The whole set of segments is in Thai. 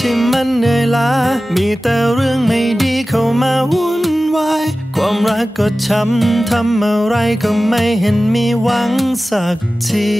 ที่มันเหนื่อยล้า มีแต่เรื่องไม่ดีเข้ามาวุ่นวาย ความรักก็ช้ำทำอะไรก็ไม่เห็นมีหวังสักที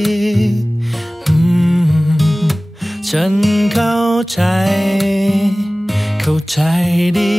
อืมฉันเข้าใจ เข้าใจดี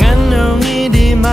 งั้นเอางี้ดีไหม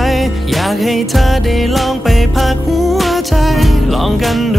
อยากให้เธอได้ลองไปพักหัวใจ ลองกันดู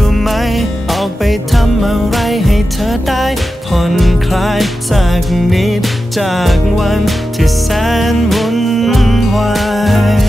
ออกไปทำอะไรให้เธอได้ผ่อนคลายสักนิดจากวันที่แสนวุ่นวาย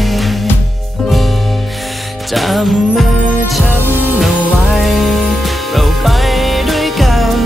จับมือฉันเอาไว้ เราไปด้วยกัน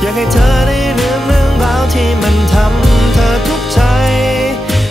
อยากให้เธอได้ลืมเรื่องราวที่มันทำเธอทุกข์ใจ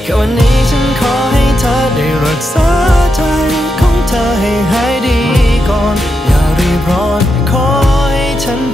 แค่วันนี้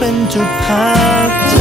เป็นจุดพักใจ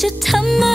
จะที่มัน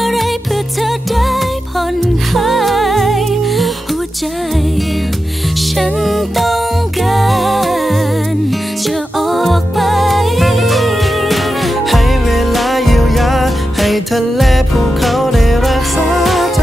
ทะเลภูเขาได้รักษาใจ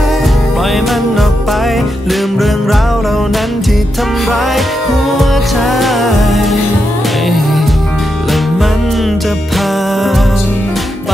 ปล่อยมันออกไป ลืมเรื่องราวเหล่านั้นที่ทำร้ายหัวใจแล้วมันจะผ่านไป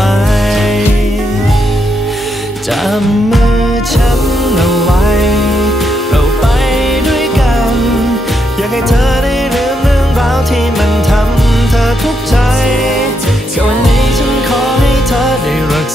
จับมื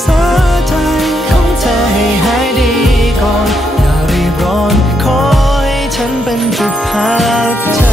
ษาใจของเธอให้หายดีก่อน อย่ารีบร้อน ขอให้ฉันเป็นจุดพักใจ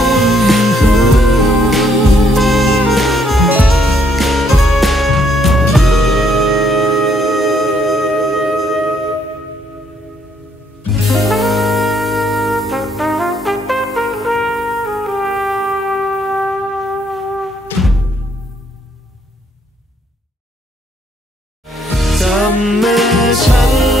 없네